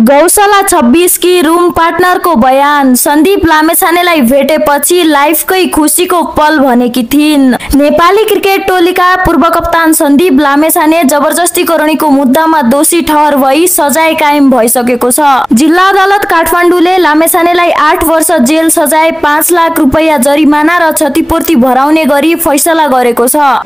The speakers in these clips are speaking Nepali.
गौशाला छब्बिस की रुम पार्टनरको बयान। सन्दीप लामेछानेलाई भेटेपछि लाइफकै खुसीको पल भनेकी थिइन्। नेपाली क्रिकेट टोलीका पूर्व कप्तान सन्दीप लामेछाने जबरजस्ती करणीको मुद्दामा दोषी ठहर भई सजाय कायम भइसकेको छ। जिल्ला अदालत काठमाडौँले लामेछानेलाई आठ वर्ष जेल सजाय पाँच लाख रुपियाँ जरिमाना र क्षतिपूर्ति भराउने गरी फैसला गरेको छ।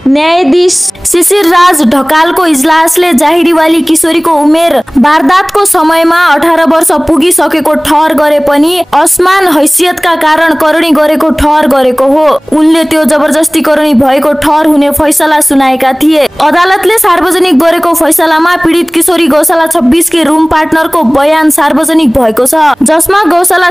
न्यायाधीश शिशिर राज ढकालको इजलासले जाहिरीवाली किशोरीको उमेर वारदातको समयमा अठार वर्ष पुगिसकेको ठहर गरे पनि असमान हैसियतका कारण करणी गरेको ठहर गरेको हो। उनले त्यो जबरजस्ती करणी भएको ठहर हुने फैसला सुनाएका थिए। अदालतले सार्वजनिक गरेको फैसलामा पीडित किशोरी गौशाला छब्बिसकी रुम पार्टनरको बयान सार्वजनिक भएको छ जसमा गौशाला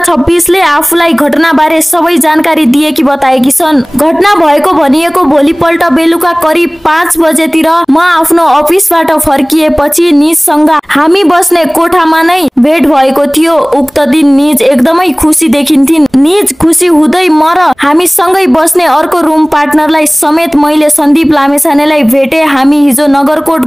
छब्बिसले आफूलाई घटनाबारे सबै जानकारी दिएकी बताएकी छन्। घटना भएको भनिएको भोलिपल्ट बेलुका करिब पाँच बजेतिर म आफ्नो अफिसबाट फर्किएपछि निजसँग हामी बस्ने कोठामा नै भेट भएको थियो। उक्त दिन निज एकदमै खुसी देखिन्थिन्। निज खुसी हुँदै म र हामीसँगै बस्ने अर्को रुम पार्टनरलाई समेत मैले सन्दीप लामेछानेलाई भेटे हामी हिजो नगरकोट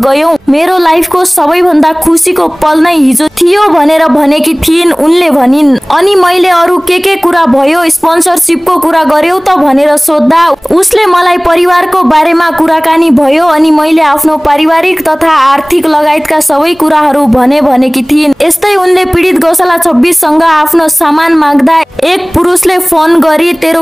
गयौं। मेरो लाइफको सबैभन्दा खुसीको पल नै हिजो थियो भनेर भनेकी थिइन् उनले भनिन् अनि मैले अरू के के कुरा भयो स्पोन्सरसिपको कुरा गर्यौ त भनेर सोद्धा उसले मलाई परिवारको बारेमा कुराकानी भयो। अनि मैले आफ्नो पारिवारिक तथा आर्थिक लगायतका सबै कुराहरू भने भनेकी थिइन्। यस्तै उनले पीडित गौशाला छब्बिससँग आफ्नो सामान माग्दा एक पुरुषले फोन गरी तेरो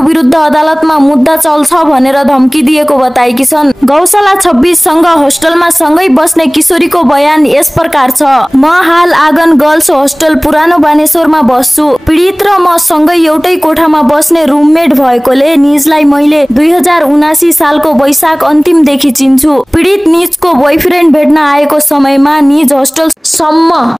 विरुद्ध अदालतमा मुद्दा चल्छ भनेर धम्की दिएको बताएकी छन्। गौशाला छब्बिससँग होस्टलमा सँगै बस्ने किशोरीको बयान यस प्रकार छ। म हाल आँगन गर्ल्स होस्टल पुरानो बानेश्वरमा बस्छु। पीडित र म सँगै एउटै कोठामा बस्ने रुममेट भएकोले निजलाई मैले दुई हजार उनासी सालको वैशाख अन्तिमदेखि चिन्छु। पीडित निजको बोयफ्रेन्ड भेट्न आएको समयमा निज होस्टल सम्म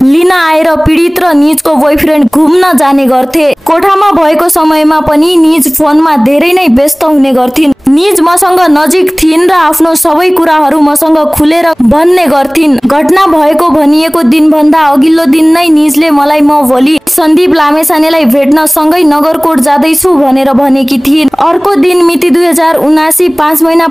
लिन आएर पीडित र निजको बोयफ्रेन्ड घुम्न जाने गर्थे। कोठामा भएको समयमा पनि निज फोनमा धेरै नै व्यस्त हुने गर्थिन्। निज मसँग नजिक थिइन् र आफ्नो सबै कुराहरू मसँग खुलेर भन्ने गर्थिन्। घटना भएको भनिएको दिनभन्दा अघिल्लो दिन नै निजले मलाई म भोलि सन्दीप लामेछानेलाई भेट्न सँगै नगरकोट जाँदैछु भनेर भनेकी थिइन्। अर्को दिन मिति दुई हजार उनासी पाँच महिना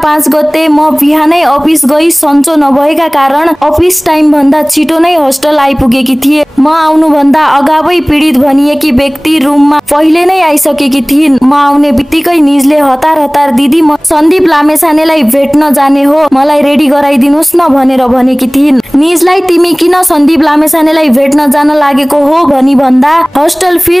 पाँच गते म बिहानै अफिस गई सन्चो नभएका कारण अफिस टाइम भन्दा छिटो नै होस्टल आइपुगेकी थिए। म आउनुभन्दा अगावै पीडित भनिएकी व्यक्ति रुममा पहिले नै आइसकेकी थिइन्। म आउने बित्तिकै निजले हतार हतार दिदी म सन्दीप लामेछानेलाई भेट्न जाने हो मलाई रेडी गराइदिनुहोस् न भनेर भनेकी थिइन्। निजलाई तिमी किन सन्दीप लामेछानेलाई भेट्न जान लागेको हो भनी भन्दा होस्टल फी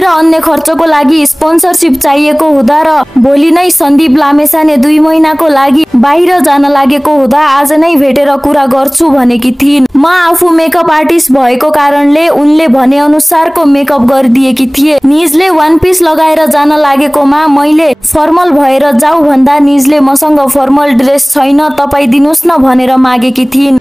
र अन्य खर्चको लागि स्पोन्सरसिप चाहिएको हुँदा र भोलि नै सन्दीप लामेछाने दुई महिनाको लागि बाहिर जान लागेको हुँदा आज नै भेटेर कुरा गर्छु भनेकी थिइन्। म आफू मेकअप आर्टिस्ट भएको कारणले उनले भने अनुसारको मेकअप गरिदिएकी थिए। निजले वान पिस लगाएर जान लागेकोमा मैले फर्मल भएर जाऊ भन्दा निजले मसँग फर्मल ड्रेस छैन तपाईँ दिनुहोस् न भनेर मागेकी थिइन्।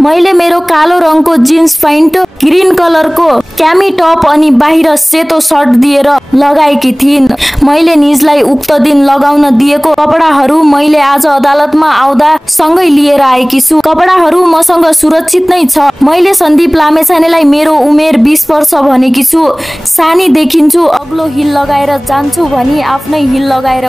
मैले मेरो कालो रङको जिन्स प्यान्ट ग्रिन कलरको क्यामी टप अनि बाहिर सेतो सर्ट दिएर लगाएकी थिइन्। मैले निजलाई उक्त दिन लगाउन दिएको कपडाहरू मैले आज अदालतमा आउँदा सँगै लिएर आएकी छु। कपडाहरू मसँग सुरक्षित नै छ। मैले सन्दीप लामेछानेलाई मेरो उमेर बिस वर्ष भनेकी छु। सानी देखिन्छु अग्लो हिल लगाएर जान्छु भनी आफ्नै हिल लगाएर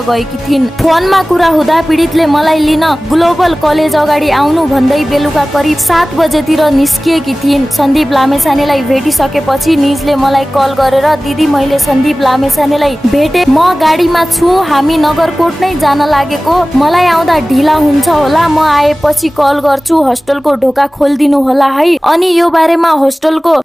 गएकी थिइन्। फोनमा कुरा हुँदा पीडितले मलाई लिन ग्लोबल कलेज अगाडि आउनु भन्दै बेलुका करिब सात बजेतिर निस्किएकी थिइन्। सन्दीप लामेछानेलाई भेटिसकेपछि निजले मलाई कल गरेर दिदी मैले सन्दीप लामेछानेलाई भेटे। म गाडीमा छु हामी नगरकोट नै जान लागेको। मलाई आउँदा ढिला हुन्छ होला। म आएपछि कल गर्छु होस्टलको ढोका खोलिदिनु होला है। अनि यो बारेमा होस्टलको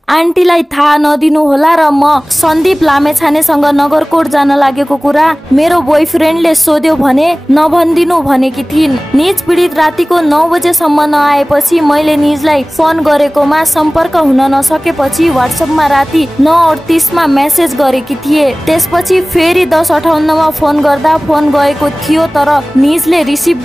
आन्टीलाई थाहा नदिनु होला र म सन्दीप लामेछानेसँग नगरकोट जान लागेको कुरा मेरो बोयफ्रेन्डले सोध्यो भने नभनिदिनु भनेकी थिइन्। निज पीडित रातिको नौ बजेसम्म नआएपछि मैले निजलाई फोन गरेकोमा सम्पर्क हुन नसकेपछि वाट्सएपमा राति नौ अडतिसमा मेसेज गरेकी थिए। त्यसपछि फेरि दस अठाउन्नमा फोन गर्दा फोन गएको थियो तर निजले रिसिभ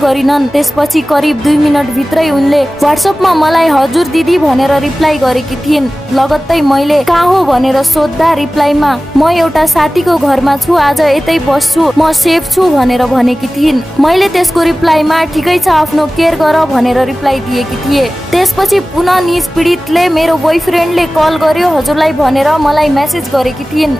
गरिनन्। त्यसपछि करिब दुई मिनट भित्रै उनले वाट्सएपमा मलाई हजुर दिदी भनेर रिप्लाई गरेकी थिइन्। लगत्तै मैले कहाँ हो? भनेर सोद्धा रिप्लाईमा म एउटा साथीको घरमा छु आज यतै बस्छु म सेफ छु भनेर भनेकी थिइन्। मैले त्यसको रिप्लाईमा ठिकै छ आफ्नो केयर गर भनेर रिप्लाई दिएकी थिए। त्यसपछि पुनः निज पीडितले मेरो बोयफ्रेन्ड बोयफ्रेन्डले कल गर्यो हजुरलाई भनेर मलाई मेसेज गरेकी थिइन्।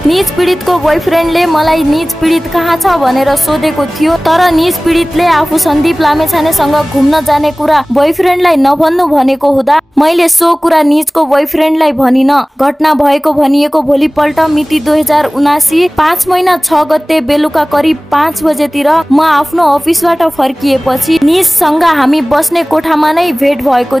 निज पीडितको बोयफ्रेन्डले मलाई निज पीडित कहाँ छ भनेर सोधेको थियो तर निज पीडितले आफू सन्दीप लामेछानेसँग घुम्न जाने कुरा बोयफ्रेन्डलाई नभन्नु भनेको हुँदा मैले सो कुरा निजको बोयफ्रेन्डलाई भनिन। घटना भएको भनिएको भोलिपल्ट मिति दुई हजार उनासी पाँच महिना छ गते बेलुका करिब पाँच बजेतिर म आफ्नो अफिसबाट फर्किएपछि निजसँग हामी बस्ने कोठामा नै भेट भएको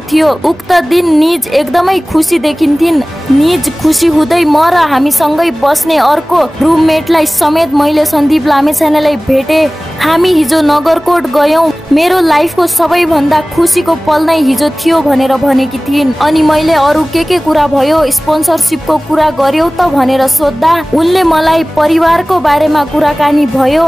थियो। उक्त दिन निज एकदमै खुसी देखिन्थिन् निज खुसी हुँदै म र हामीसँगै बस्ने अर्को रुममेटलाई समेत मैले सन्दीप लामेछानेलाई भेटे हामी हिजो नगरकोट गयौँ। मेरो लाइफको सबैभन्दा खुसीको पल नै हिजो थियो भनेर भनेकी थिइन्। अनि मैले अरू के के कुरा भयो स्पोन्सरसिपको कुरा गर्यौ त भनेर सोद्धा। उनले मलाई परिवारको बारेमा कुराकानी भयो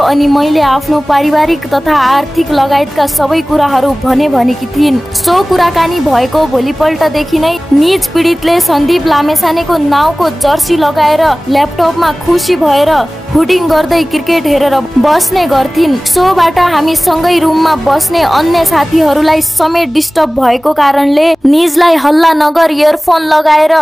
अनि मैले आफ्नो पारिवारिक तथा आर्थिक लगायतका सबै कुराहरू भने भनेकी थिइन्। सो कुराकानी भएको भोलिपल्टदेखि नै निज पीडितले सन्दीप लामेसानेको नाउँको जर्सी लगाएर ल्यापटपमा खुसी भएर हुडिङ गर्दै क्रिकेट हेरेर बस्ने गर्थिन्। सोबाट हामी सँगै रुममा बस्ने अन्य साथीहरूलाई समेत डिस्टर्ब भएको कारणले निजलाई हल्ला नगर इयरफोन लगाएर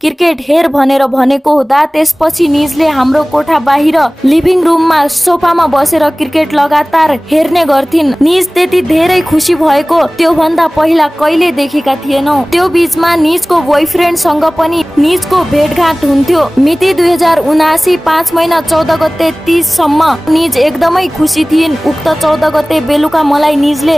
क्रिकेट हेर भनेर भनेको हुँदा त्यसपछि निजले हाम्रो कोठा बाहिर लिभिङ रुममा सोफामा बसेर क्रिकेट लगातार हेर्ने गर्थिन्। निज त्यति धेरै खुसी भएको त्यो भन्दा पहिला कहिले देखेका थिएनौ। त्यो बिचमा निजको बोयफ्रेन्डसँग पनि निजको भेटघाट हुन्थ्यो। मिति दुई हजार उनासी पाँच महिना चौध गते तिससम्म निज एकदमै खुसी थिइन्। उक्त चौध गते बेलुका मलाई निजले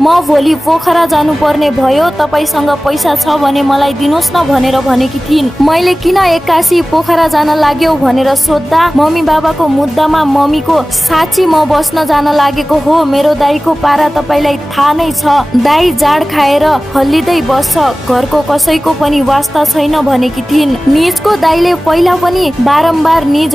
म भोलि पोखरा जानु पर्ने भयो तपाईँसँग पैसा छ भने मलाई दिनुहोस् न भनेर भनेकी थिइन्। मैले किन एक्कासी पोखरा जान लाग्यो भनेर सोद्धा मम्मी बाबाको मुद्दामा मम्मीको साँच्ची म बस्न जान लागेको हो? मेरो दाईको पारा तपाईँलाई थाहा नै छ। दाई जाड खाएर हल्लिँदै बस्छ। घरको कसैको पनि वास्ता छैन भनेकी थिइन्। निजको दाईले पहिला पनि बारम्बार निज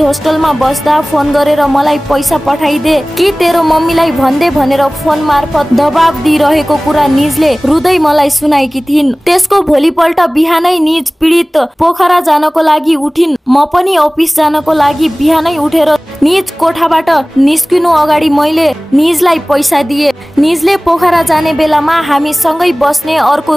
होस्टेलमा बस्दा फोन गरेर गरेर मलाई पैसा पठाइदे। कि तेरो मम्मीलाई भन्दै भनेर फोन मार्फत दबाब दिइरहेको कुरा निजले रुदै मलाई सुनाएकी थिइन्। त्यसको भोलिपल्ट बिहानै निज पीडित पोखरा जानको लागि उठिन्। म पनि अफिस जानको लागि बिहानै उठेर निज कोठाबाट निस्किनु अगाडि मैले निजलाई पैसा दिए। निजले पोखरा जाने बेलामा हामी सँगै बस्ने अर्को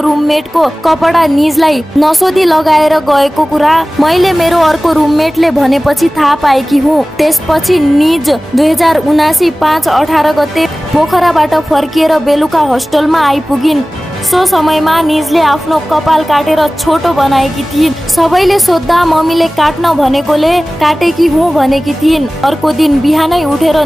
रुममेटको कपडा निजलाई नसोधी लगाएर गएको कुरा मैले मेरो अर्को रुममेटले भनेपछि थाहा पाएकी हुँ। त्यसपछि निज दुई हजार उनासी पाँच अठार गते पोखराबाट फर्किएर बेलुका होस्टेलमा आइपुगिन्। सो समयमा निजले आफ्नो कपाल काटेर छोटो बनाएकी थिइन्। सबैले सोद्धा मम्मीले काट्न भनेकोले काटेकी हुँ भनेकी थिइन्। अर्को दिन बिहानै उठेर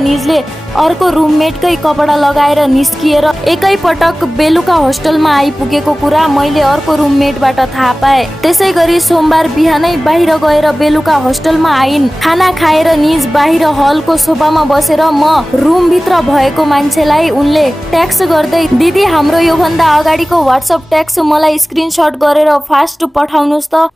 निजले अर्को रुममेटकै कपडा लगाएर निस्किएर एकैपटक बेलुका होस्टेलमा आइपुगेको कुरा मैले अर्को रुममेटबाट थाहा पाएँ। त्यसै गरी सोमबार बिहानै बाहिर गएर बेलुका होस्टेलमा आइन्। खाना खाएर निज बाहिर हलको सोफामा बसेर म रुमभित्र भएको मान्छेलाई उनले ट्याक्स गर्दै दिदी हाम्रो योभन्दा अगाडिको वाट्सएप ट्याक्स मलाई स्क्रिनसट गरेर फास्ट पठाउनुहोस् त।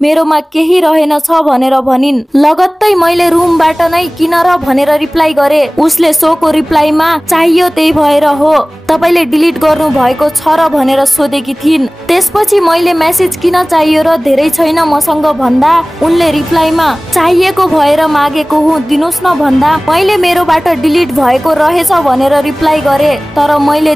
मेरोमा केही रहेन छ भनेर भनिन्। लगत्तै मैले रुमबाट नै किन र भनेर रिप्लाई गरे। उसले सोको रिप्लाईमा चाहियो त्यही भएर हो। तपाईँले डिलिट गर्नु भएको छ र भनेर सोधेकी थिइन्। त्यसपछि मैले मेसेज किन चाहियो र धेरै छैन मसँग भन्दा उनले रिप्लाईमा चाहिएको भएर मागेको हुँ दिनुहोस् न भन्दा मैले मेरोबाट डिलिट भएको रहेछ भनेर रिप्लाई गरे तर मैले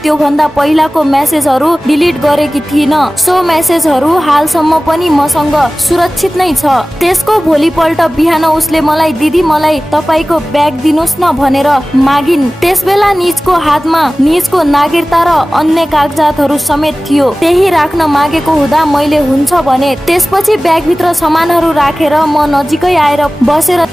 त्यो भन्दा पहिलाको मेसेजहरू डिलिट गरेकी थिइन। सो मेसेजहरू हालसम्म पनि मसँग सुरक्षित नै छ। त्यसको भोलिपल्ट बिहान उसले मलाई दिदी मलाई तपाईँको ब्याग दिनुहोस् न भनेर मागिन्। त्यस बेला निजको हातमा निजको नागरिकता र अन्य कागजातहरू समेत थियो। त्यही राख्न मागेको हुँदा मैले हुन्छ भने त्यसपछि ब्यागभित्र सामानहरू राखेर म नजिकै आएर बसेर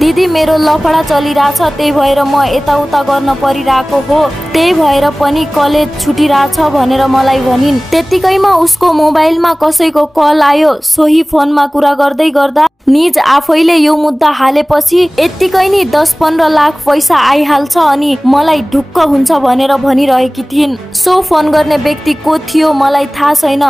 दिदी मेरो लफडा चलिरहेछ त्यही भएर म यताउता गर्न परिरहेको हो। त्यही भएर पनि कलेज छुटिरहेछ भनेर मलाई भनिन्। त्यतिकैमा उसको मोबाइलमा कसैको कल आयो। सोही फोनमा कुरा गर्दै गर्दा निज आफैले यो मुद्दा हालेपछि यत्तिकै नै दस पन्ध्र लाख पैसा आइहाल्छ अनि मलाई ढुक्क हुन्छ भनेर भनिरहेकी थिइन्। सो फोन गर्ने व्यक्ति को थियो मलाई थाहा छैन।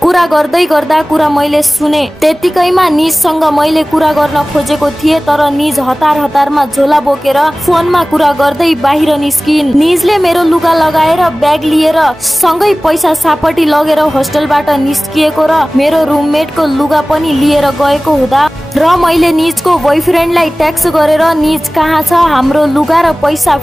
कुरा गर्दै गर्दा कुरा मैले सुने। त्यतिकैमा निजसँग मैले कुरा गर्न खोजेको थिएँ तर निज हतार हतारमा झोला बोकेर फोनमा कुरा गर्दै बाहिर निस्किन्। निजले मेरो लुगा लगाएर ब्याग लिएर सँगै पैसा सापटी लगेर होस्टेलबाट निस्किएको र मेरो रुममेटको लुगा पनि लिएर गएको हुँदा र मैले निजको बोयफ्रेन्डलाई ट्याक्स गरेर निज कहाँ छ हाम्रो लुगा र पैसा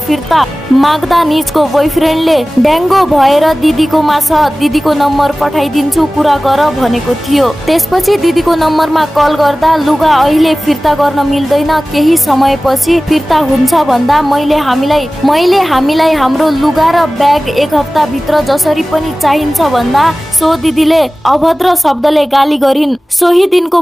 फिर्ता माग्दा निजको बोयफ्रेन्डले ड्याङ्गो भएर दिदीकोमा छ दिदीको नम्बर पठाइदिन्छु कुरा गर भनेको थियो। त्यसपछि दिदीको नम्बरमा कल गर्दा लुगा अहिले फिर्ता गर्न मिल्दैन केही समयपछि फिर्ता हुन्छ भन्दा मैले हामीलाई मैले हामीलाई हाम्रो लुगा र ब्याग एक हप्ताभित्र जसरी पनि चाहिन्छ भन्दा सो दिदीले अभद्र शब्दले गाली गरिन्। सोही दिनको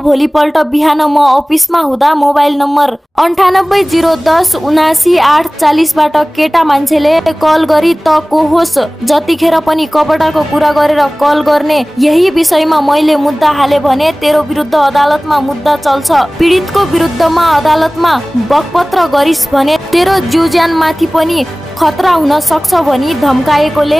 भोलिपल्ट बिहान म अफिसमा हुँदा मोबाइल नम्बर अन्ठानब्बे जिरो दस उनासी आठ चालिसबाट केटा मान्छेले कल गरी त को होस् जतिखेर पनि कपडाको कुरा गरेर कल गर्ने। यही विषयमा मैले मुद्दा हाले भने तेरो विरुद्ध अदालतमा मुद्दा चल्छ। पीडितको विरुद्धमा अदालतमा बकपत्र गरिस् भने तेरो माथि पनि खतरा हुन सक्छ भनी धम्काएकोले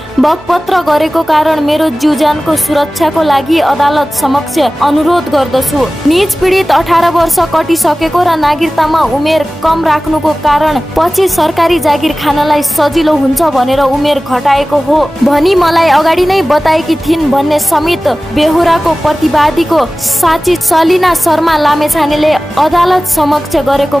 बकपत्र गरेको कारण मेरो ज्यूजानको सुरक्षाको लागि अदालत समक्ष अनुरोध गर्दछु। निज पीडित अठार वर्ष कटिसकेको र नागरिकतामा उमेर कम राख्नुको कारण पछि सरकारी जागिर खानलाई सजिलो हुन्छ भनेर उमेर घटाएको हो भनी मलाई अगाडि नै बताएकी थिइन् भन्ने समेत बेहोराको प्रतिवादीको साची सलिना शर्मा लामेछानेले अदालत समक्ष गरेको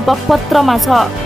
बकपत्रमा छ।